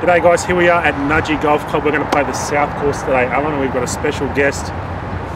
G'day guys, here we are at Nudgee Golf Club. We're going to play the South Course today, Alan, and we've got a special guest,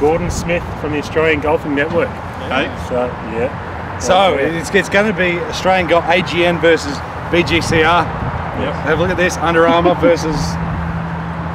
Gordon Smith from the Australian Golfing Network. Hey. So, yeah. So Yeah. it's, it's going to be Australian Golf AGN versus BGCR. Yep. Have a look at this. Under Armour versus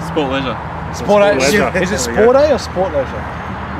Sport leisure. Sport A. Sport Leisure. Is it Sport A or Sport Leisure?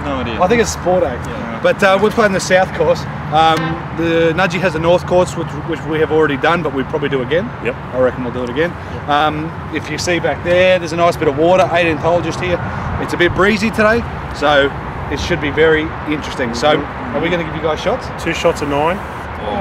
No idea. I think it's Sport A. Yeah. But uh, we're playing the South course. Um, the Nudgee has the North course, which, which we have already done, but we'd probably do again. Yep. I reckon we'll do it again. Um, if you see back there, there's a nice bit of water, 18th hole just here. It's a bit breezy today, so it should be very interesting. So, are we going to give you guys shots? Two shots of nine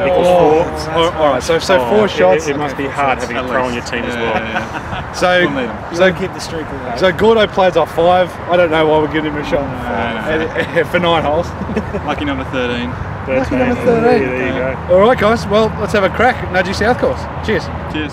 equals Oh, four. all all right, so so Oh, four it- shots. It, must be hard having a At pro on your least. team as well. yeah, So, We'll need 'em. so keep the streak alive. So Gordo plays off five. I don't know why we're giving him a shot No, uh, And- eh, eh, for nine holes. Lucky number 13. 13. number 13. There, there you go. All right, guys. Well, let's have a crack at Nudgee South Course. Cheers. Cheers.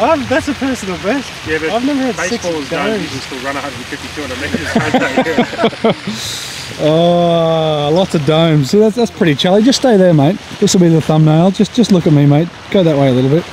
Um, that's a personal best. Yeah, but I've never had six baseballers don't games. still run 150, 200 metres. Oh, lots of domes. See, that's, that's pretty chilly. Just stay there, mate. This will be the thumbnail. Just just look at me, mate. Go that way a little bit.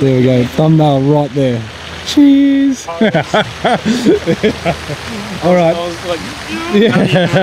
There we go. Thumbnail right there. Cheers. All right. Yeah.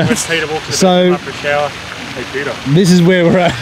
Went Peter walked to the So- bathroom after a shower. Hey, Peter. This is where we're at.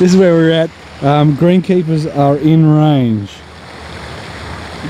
this is where we're at. Um, greenkeepers are in range.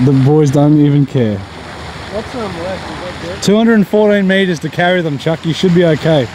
The boys don't even care. What's um left? Is that 214 meters to carry them, Chuck. You should be okay.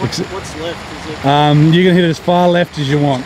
What's, what's left? Is it? Um, you can hit it as far left as you want.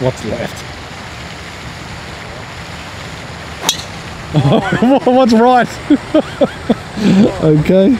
What's left? What's right? okay. Now,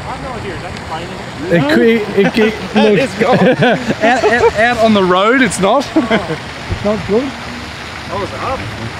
I have no idea. Is that playing? It, could- it, it, look, out, out, out on the road, it's not. it's not good.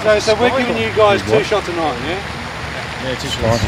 So, so we're giving you guys two shots of nine, yeah? Yeah, two shots.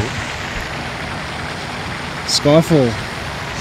Skyfall.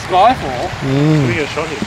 Skyfall. Mm. Putting a shot here.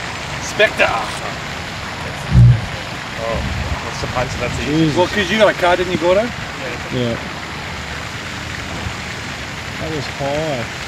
Spectre. Oh, what's the pace? That's easy. Jesus. Well, because you got a card, didn't you, Gordo? Yeah. That was high.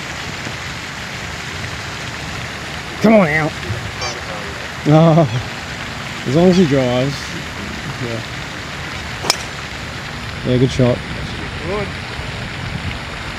Come on out. Oh, as long as he drives. Yeah. Yeah, good shot. Good.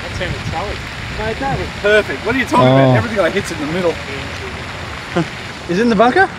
That sounded solid. Mate, that was perfect. What are you talking Oh. about? Everything like hits in the middle. Is it in the bunker?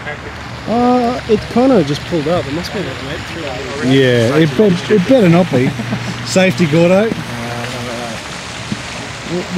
Uh, it kind of just pulled up. It must be like wet through it. Yeah, it, bet it better not be. Safety, Gordo.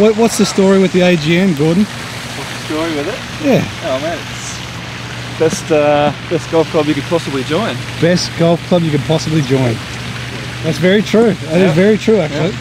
What, what's the story with the AGN, Gordon? Story with it? Yeah, Oh man, it's best uh, best golf club you could possibly join. best golf club you could possibly join. That's very true. That is very true, actually.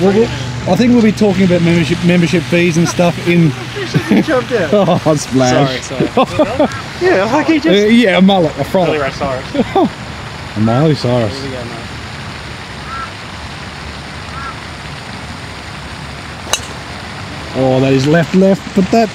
We'll- we'll- I think we'll be talking about membership membership fees and stuff in. jumped out. Oh, splash! Sorry, sorry. Yeah, like he Uh, yeah, a mullet, a frolic, a Miley Cyrus. Here we go, mate. Oh, that is left, left, but that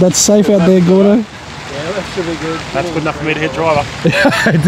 that's safe out there, Gordo. Yeah, that should be good. That's good enough for me to hit driver.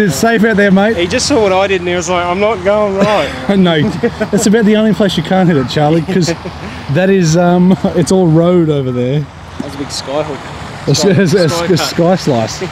it's safe out there, mate. He just saw what I did and he was like, I'm not going right. no, that's about the only place you can't hit it, Charlie, because that is um, it's all road over there. That's a big skyhook. It's, Sky- it's- it's- sky it's cut. sky slice.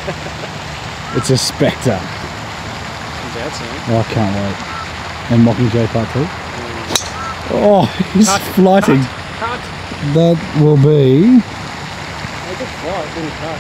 it's a spectre. He's out. Oh, I can't wait. And Mockingjay Part 2. Oh, he's flighting. Cut. That will be. I did fly, it didn't cut.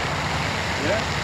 Yeah?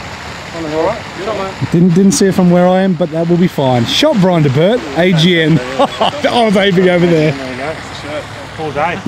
On the right. Good on, mate. Didn't, didn't see it from where I am, but that will be fine. Shot Brian DeBert, AGN. I was aiming over there. There we go. Full day.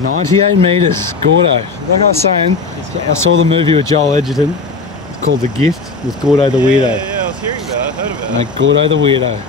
98 metres, Gordo. Like I was saying, I saw the movie with Joel Edgerton. It's called The Gift with Gordo the Weirdo. Yeah, yeah, I was hearing about it, heard about it. Mate, Gordo the Weirdo.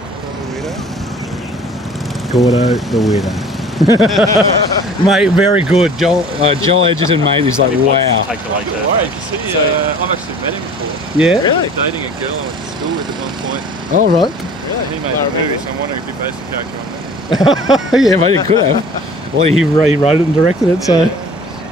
Gordo the Weirdo. mate, very good. Joel, uh, Joel Edgerton, mate, is like, He wants wow. Take the late there. Worried, you see, uh, I've actually met him before. Yeah? Really? Dating a girl I went to school with at one point. All right. Really? He made a movie, so I'm wondering if he based the character on that. yeah, mate, it could have. Well, he, he wrote it and directed it, so.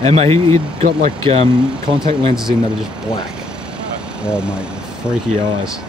And mate, he, he'd got like um, contact lenses in that are just black. Oh, mate, freaky eyes.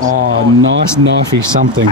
Oh, nice knifey something.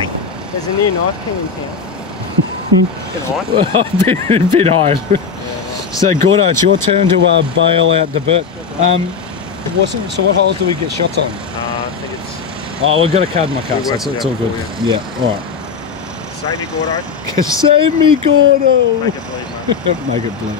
There's a new knife king in town. Get high. a bit, bit high. So Gordo, it's your turn to uh, bail out the Bert. Um, what's it, so what holes do we get shots on? Uh, I think it's Oh, we've got a card in my car, so it's, it's all good. Yeah, all right. save me, Gordo. Save me, Gordo! Make it bleed, mate. Make it blue.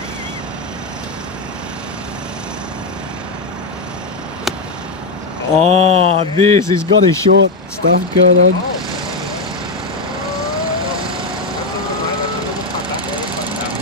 oh, this, he's got his short stuff going on.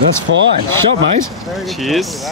That's fine. Shot, mate. Cheers.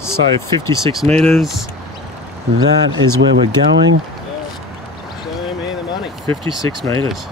So 56 metres. That is where we're going. Show me the money. 56 metres.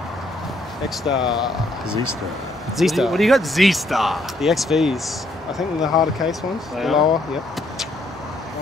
X-Star. Uh, Zista. Z-Star. What do you got? Z-Star. The XVs. I think the harder case ones. They the are? lower, yep.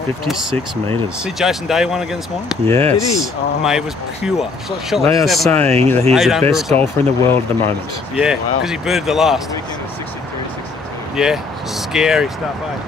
56 metres. See Jason Day won again this morning? Yes. Did he? Oh, Mate, it was pure. Shot, shot They like are seven- saying that he is the best golfer in the world at the moment. Yeah, Wow. because he birded the last. Weekend was 63, 62. Yeah, scary stuff, eh?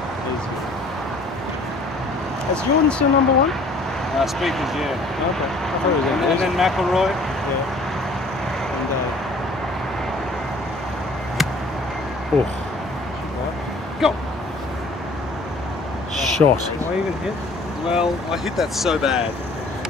Is Jordan still number one? Uh, speakers, yeah. Okay. I thought And, then McIlroy. And, uh, Oh, Go! Shot. why even hit? Well, I hit that so bad.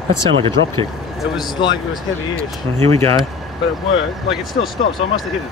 That sounded like a drop kick. It was like, it was heavy-ish. Well, here we go. But it worked. Like, it still stopped, so I must have hit it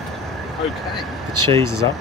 okay. The cheese is up.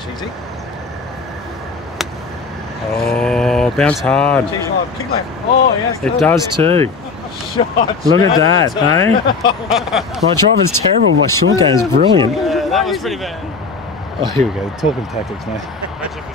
Cheesy. Oh, bounce hard. Cheese live. Kick left. Oh, yes. It does too. Shot. Look at that, eh? My drive is terrible. My short game is brilliant. Yeah, that was pretty bad. Oh, here we go. Talking tactics, mate.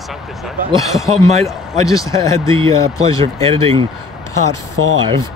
Imagine if we sunk this, eh? oh, mate, I just had the uh, pleasure of editing part five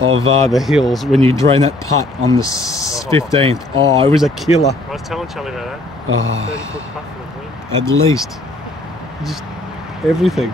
of uh, the hills when you drain that putt on the s- 15th. Oh, it was a killer. I was telling Charlie about that. Oh, 30 foot putt for the win. at least. Just everything.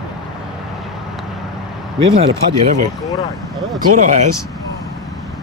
We haven't had a putt yet, have we? Gordo. Gordo has.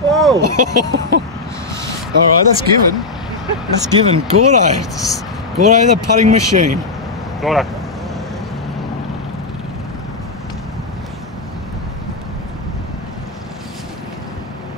Whoa! All right, that's given. That's given. Gordo. Gordo, the putting machine. Gordo.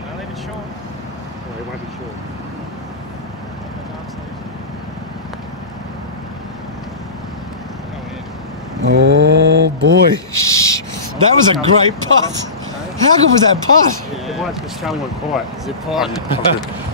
I'll leave it short. Oh, he won't be short. Oh boy. Shh. That was a great putt. How good was that putt? It was because Charlie went quiet. Zip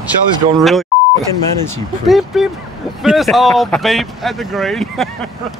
Charlie's gone really. Fucking manners, you prick. Beep, beep. First hole, beep, at the green.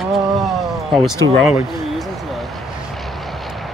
Oh. Oh, we're still rolling. What are you using today?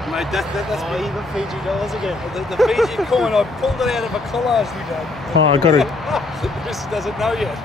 Mate, that, that, that's Oh, you got Fiji dollars again. the, the Fiji coin. I pulled it out of a collage we done. Oh, I got it. Chris doesn't know yet.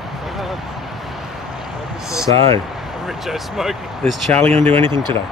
So, Richo smoking. is Charlie going to do anything today?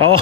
Oh,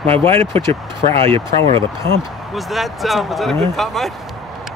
my way to put your pro, your pro under the pump. Was that um, was that a good putt, mate?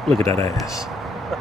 Look at that ass.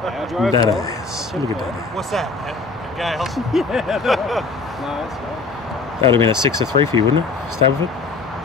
I drove That well. ass. Look at that. What's that? At Gales. No, that's right. That would have been a six or three for you, wouldn't it? Stableford?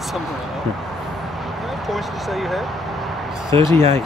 Something like that. How many points did you say you had? 38.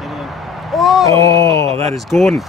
Get Oh, that is Gordon.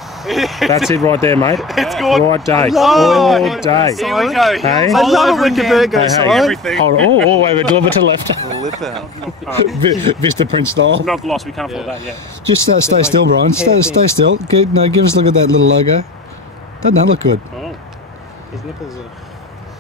That's it right there, mate. It's good. Right day. love All it. day. Here we go. Hey? I love it over when again. Gabert goes Hey, hey. Everything. Hold on. Oh, oh, wait, a little bit to left. Lip out. Vi- Vista Print style. Not gloss, we can't afford that yet. Just uh, stay like still, Brian. Stay, stay still. Good. No, give us a look at that little logo. Doesn't that look good? Oh. His nipples are.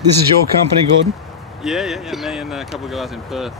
This is your company, Gordon. Yeah, yeah, yeah. Me and a couple of guys in Perth.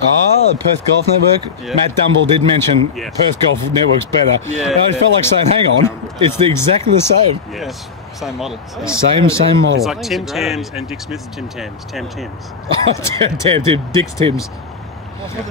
Ah, the Perth Golf Network. Yeah. Matt Dumble did mention Yes. Perth Golf Network's better. Yeah, And I yeah, felt like saying, hang on, it's the, exactly the same. Yes. Same model. So. Same, same model. It's like Tim Tams and Dick Smith's Tim Tams. Tam Tams. Damn, damn, damn, Dick's Tim's.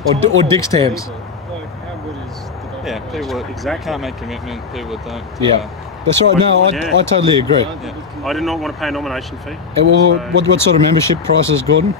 Or, or Dick's Tams. Like, how good is the Yeah, people Exactly. can't make commitment, people don't. Yeah. Uh, That's right. No, I, Yeah. I totally agree. Don't do I did not want to pay a nomination fee. Uh, well, what, what sort of membership prices, Gordon?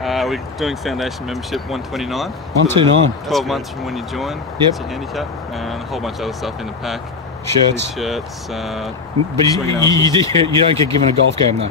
Uh, we're doing foundation membership 129. 129. 12 months from when you join. Yep. It's a handicap. And a whole bunch of other stuff in the pack. Shirts. T-shirts. Uh, But you, you, you, you don't get given a golf game, though.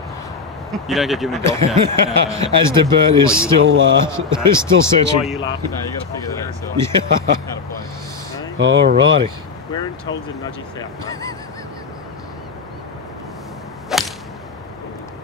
you don't get given a golf game. Uh, As DeBert is still uh, is still searching. Why are you laughing? no, you got to figure that out yourself. Yeah. How to play. Alrighty. We're in Tolls and Nudgee South, mate.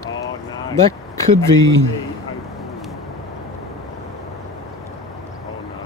No. That could That be. could be a- Oh no.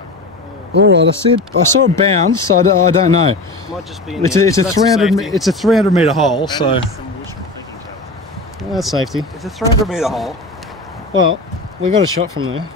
All right, I see it. I saw it bounce. So I, d- I don't know. Might just be It's a, it's a 300 safety. it's a 300 meter hole. That So is some thinking, That's safety. It's a 300 metre hole. Well, we got a shot from there.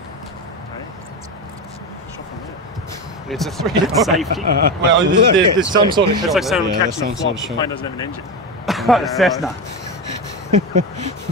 Shot from there. It's a three. It's safety. well, there's, there's, there's some sort of It's like there. someone Yeah, that's catching a some flop. sort The plane doesn't have an engine. Cessna.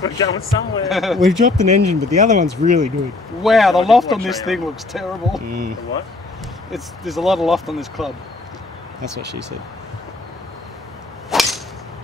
We're going somewhere. We've dropped an engine, but the other one's really good. Wow, the loft on this thing looks terrible. Mm. The what? It's there's a lot of loft on this club. That's what she said.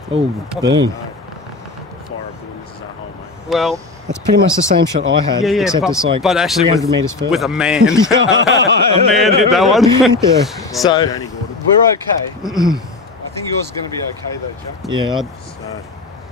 oh, boom. Fire boom. This is our hole, mate. Well, That's pretty much the same shot I had, yeah, yeah, except but, it's like but actually 300 with, meters further. with a man, a man hit that one. yeah, So we're okay. I think yours is going to be okay though, Joe. yeah, I'd, So,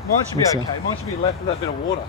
Mine should be Think so. okay. Mine should be left with that bit of water.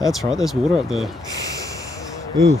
that's right. There's water up there. Ooh,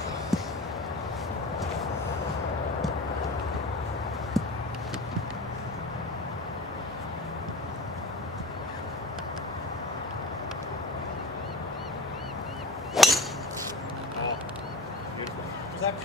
Is that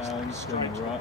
pure? straight, straight,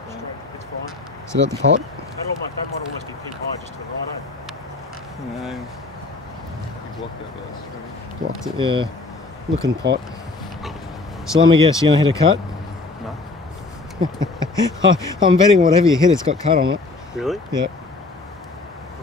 It's fine. is it at the pot? That, might, that might almost be pin high just to the right, eh? No. You blocked that, guys. Blocked it. Yeah, looking pot. So let me guess, you're gonna hit a cut? No. I'm betting whatever you hit, it's got cut on it. Really? Yeah.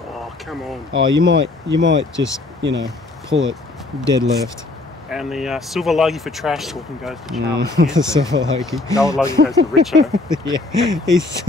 Oh, come on. Oh, you might, you might just, you know, pull it dead left. And the uh, silver logie for trash talking goes to Charlie. Mm, the silver Logie. Gold logie goes to Richo. yeah, he's.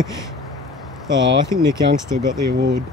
Oh, I think Nick Young still got the award.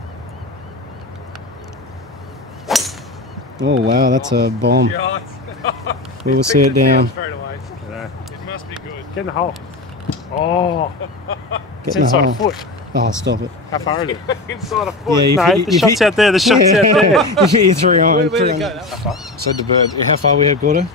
Oh wow, that's a bomb. We will see it down. Straight away. It must be good. Get in the hole. Oh, it's Get in the inside a foot. Oh, stop it. How far is it? Inside a Yeah, foot. you no, the shot's out there. The shot's out there. you hit your three iron. Where, where'd three it go? iron. That So the bird. How far we had, Gordo?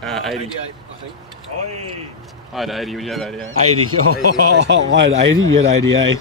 Uh, 80. 88, I think. Oi. I had 80. Would you have 88? 80. Oh, I had 80. You had 88.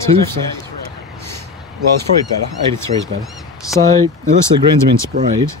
Two. So. Well, it's probably better. 83 is better. So, unless the greens have been sprayed.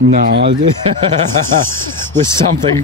No, I- with something.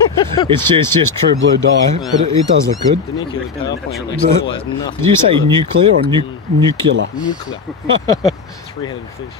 It's just, it's just true blue dye, but it, it does look good. The nuclear power plant Did still has nothing. Did you say nuclear or nu- mm. nuclear? nuclear? Three-headed fish.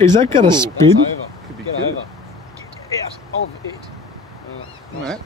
Is that going to spin? over. Get over. Get out of it. Uh, Mate.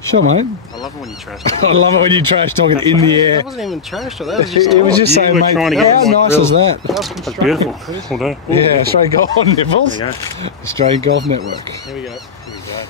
Sure, mate. I love it when you trash. I love it when you trash talking in the air. That wasn't even trash, though. That was just. It was just You saying, mate, trying to get how nice grill. is that? That's beautiful. We'll do. Yeah, Australian Golf Nibbles. There you go. Australian Golf Network. Here we go. Here we go.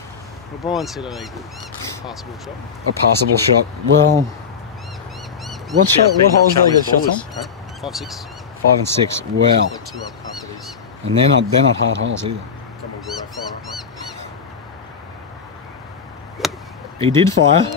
Well, Brian said a passable shot. A passable shot. Well, what See shot? What that holes do they get shots on? is, huh? Five, six. Five and six. Wow, Like two up after these. and they're not they're not hard holes either. Come on, Gordo, fire up, mate. He did fire.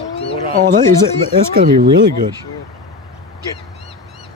Oh, that is it. That's going to be really good.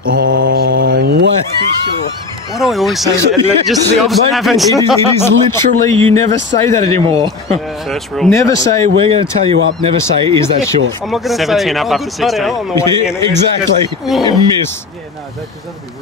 Oh, wow. Why do I always say that? Just the opposite Mate, happens. it, is, it is literally you never say that anymore. First rule. never say we're going to tell you up. Never say is that short. I'm not going to 17 say up oh, after good putt 16. out on the way in. It's exactly. You miss.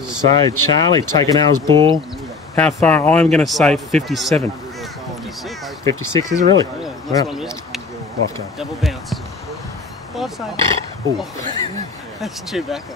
So Charlie taking ours ball. How far? I'm going to say 57. 56 56 is it really? Yeah, that's Yeah. what I'm using. Lifetime. Double bounce. That's Chewbacca.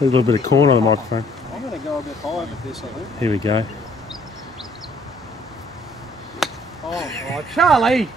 A little bit of corn on the microphone. I'm going to go a bit higher with this, I think. Here we go. Oh, Charlie!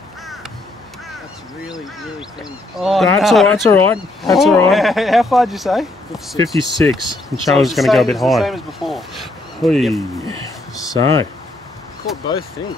That's really, really thin. Oh, That's all right. That's all right. That's all right. How far did you say? 56. And Charlie's it's the going to go a bit higher. Same as before. Oi. So, Caught both thin.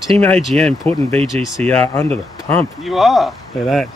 Team AGN putting BGCR under the pump. You are. Look at that.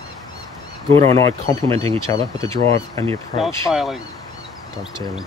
Gordo and I complimenting each other with the drive and the approach. Not failing. Dovetailing.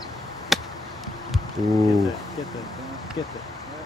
Ooh. Get the, get the,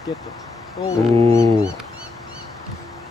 get the. Oh,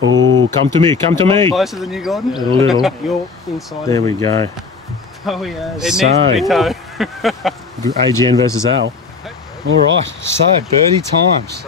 Ooh. Ooh, come to me, come to me. Closer than you, Gordon? A little. you're inside. There we go. Oh, he has. It So- needs to be towed. AGN versus Al. All right. So birdie times.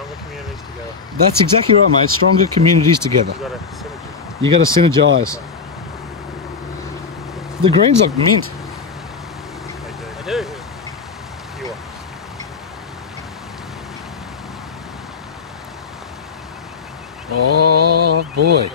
That's exactly right, mate. Stronger communities together. You got to synergize. The greens look mint. I do. I do. Pure. Oh boy.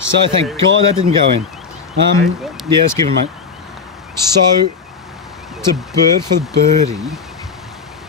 So thank God that didn't go in. Um, yeah, let's give him, mate. So, it's a bird for the birdie.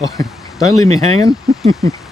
Oh, don't leave me hanging.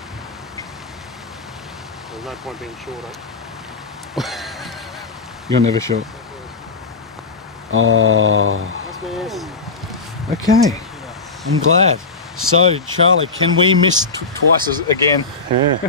There's no point being short. eh? You're never short. Oh. Okay. I'm glad. So, Charlie, can we miss t- twice as again?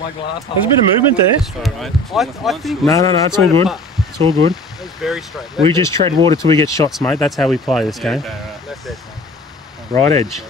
Like last time. There's a bit of movement there. I, I think No, no, no, it's all good. It's all good. it's very straight. Left We just tread water till we get shots, mate. That's how we play this game. left edge, mate. Right edge.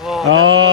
Oh, Oh.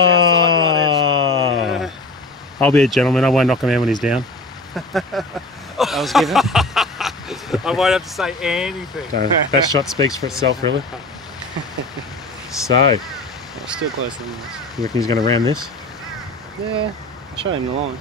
I'll be a gentleman. I won't knock him out when he's down. I was given. I won't have to say anything. So that shot speaks for itself, really. So, Still closer than this. you reckon he's going to round this? Yeah. I'll show him the line.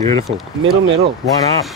Beautiful. Middle, middle. One up.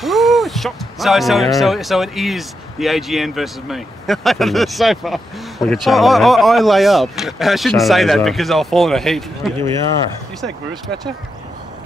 Shot. So, so, Yeah. so, so it is the AGN versus me. so far. Look at I, Charlie. I, I lay up. I shouldn't Show say that up. because I'll fall in a heap. there. Here we are. You say groove scratcher?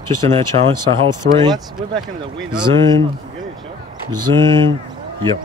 Just in there, Charlie. So hold Well, three. that's, we're back into the wind. Zoom. think it's not good, Zoom. Yep.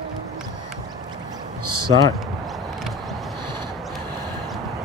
So.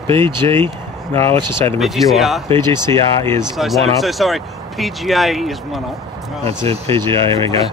BG. No, let's just say the reviewer. BGCR. BGCR is So, one so, up. so sorry. PGA is one up. That's it, PGA. Here we go.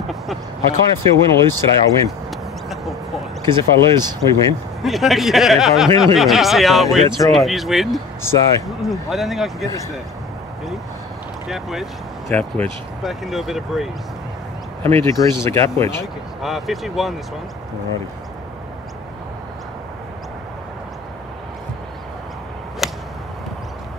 I kind of feel win or lose today, I win. Because if I lose, we win. yeah. If I win, we win. BGCR wins That's right. if you win. So, I don't think I can get this there. Ready? Gap wedge, gap wedge. back into a bit of breeze. How many degrees is a gap wedge? Okay. Uh, 51 this one. Alrighty.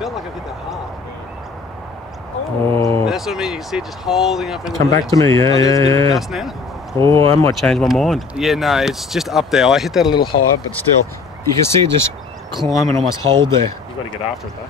Felt like I've hit that hard. Oh, That's what I mean. You can see it just holding up in the Come back to me, yeah, oh, there's a bit yeah, of yeah. gust now. oh, that might change my mind. Yeah, no, it's just up there. I hit that a little higher, but still. You can see it just climb and almost hold there. You've got to get after it though.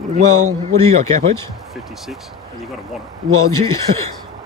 Well, what do you got, gap wedge? 56, and you've got to want it. Well, you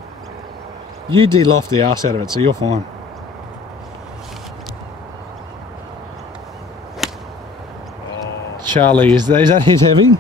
you de-loft the ass out of it, so you're fine. Charlie, is that, is that his heavy?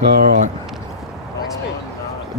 All right.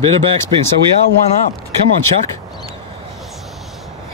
Bit of backspin. So we are one up. Come on, Chuck.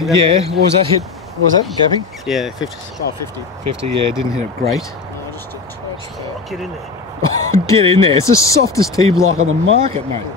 Yeah. What was that hit? What was that gapping? Yeah, 50. Oh, 50. 50. Yeah, didn't hit it great. No, just did. Get in there. Get in there. It's the softest tee block on the market, mate.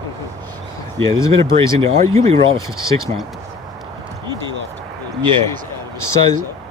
Yeah, there's a bit of breeze in there. Oh, you'll be right with 56, mate. You de-loft. Yeah. Squeeze out a. So,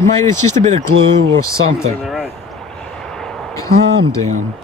mate, it's just a bit of glue or something. eh? Calm down.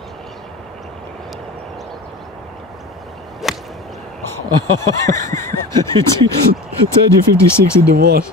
Turn your 56 into what?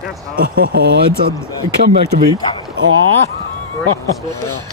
That's hard. Oh, it's on, come back to me. Oh.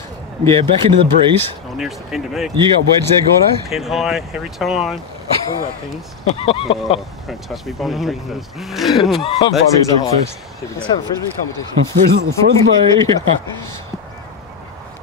Yeah, back into the breeze. Oh, nearest the pin to me. You got wedge there, Gordo? Pin high every time. All that pins. Oh, don't touch me. Buy me a drink first. I'm Those probably things are drink first. Let's have a frisbee competition. Fris- Frisbee.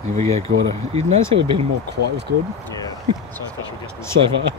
Here we go, Gordo. You notice how we've been more quiet with Gordon Yeah. So special guest so far? if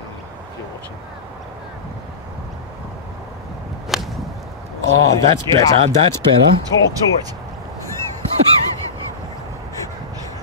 you're watching. Oh, that's Get better. That's better. Talk to it.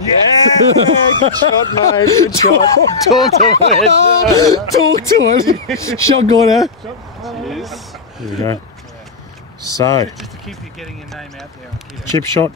Yeah. Good shot, mate. Good shot. Talk to it. Talk to it. Shot Gordo. Eh? Here we go. So, Just to keep you getting your name out there. and chip shot.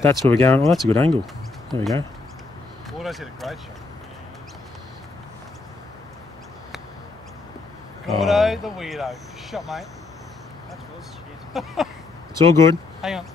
That's where we're going. Oh, that's a good angle. There we go. Gordo's hit a great shot. Oh. Gordo, the weirdo. Shot, mate. That was shit. It's all good. Hang on.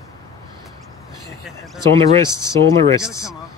It's on the wrists. It's all on the You gotta wrists. come up.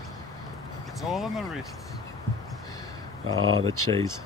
It's all on the wrists. Oh, the cheese.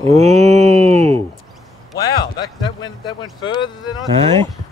Oh, Wow, that, that went that went further than I hey. thought.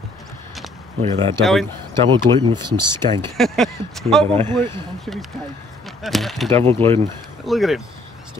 Look at that. Double, double gluten with some skank. Look at gluten on Chivy's cake. Double gluten. Look at him.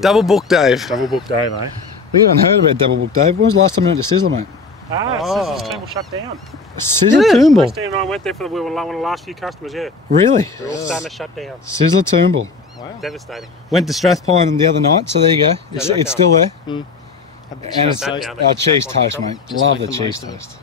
Double book Dave. Double book day, mate. We haven't heard about Double Book Dave. When was the last time you went to Sizzler, mate? Ah, Oh. Sizzler's Toombul shut down. Sizzler Toombul. Steve and I went there for the, we were one of the last few customers, yeah. Really? They're all starting to shut down. Sizzler Toombul. Wow. Devastating. Went to Strathpine the other night, so there you go. It's, that it's still there. Have the And it's that down, they oh, cheese tap toast, mate. Just Love the the cheese most of it. toast.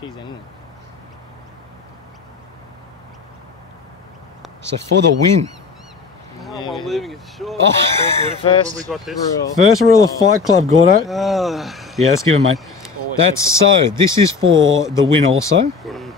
cheese in it. So for the win. How am I leaving it short? Oh, All good. First we got this. Rule. first rule of Fight Club, Gordo. Ah, Yeah, let's give him, mate. Always That's so. This is for the win also. Mm.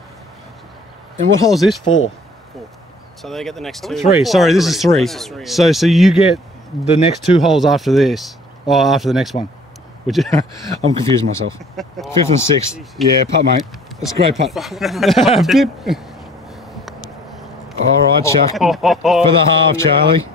And what hole is this for? Four. So they get the next two. Three. Sorry, this is three. This is three, yeah. So so you get the next two holes after this, or after the next one. Which I'm confusing myself. Fifth and oh, sixth. Yeah, putt, mate. That's a great putt. Bip. All right, Chuck. For the half, Charlie.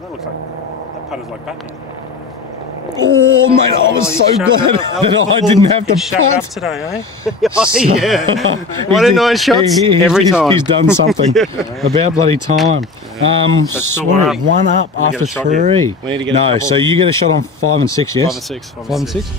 That looks like that putt is like Batman. Oh, mate, I was Oh, so glad up. that I didn't have to shut up today, eh? yeah. One in nine shots He- he- every he's, time. He's done something about bloody time. Um, still one up. one up after three. We need to get no, so you get a shot on five and six, yes? Five and six. Five and six.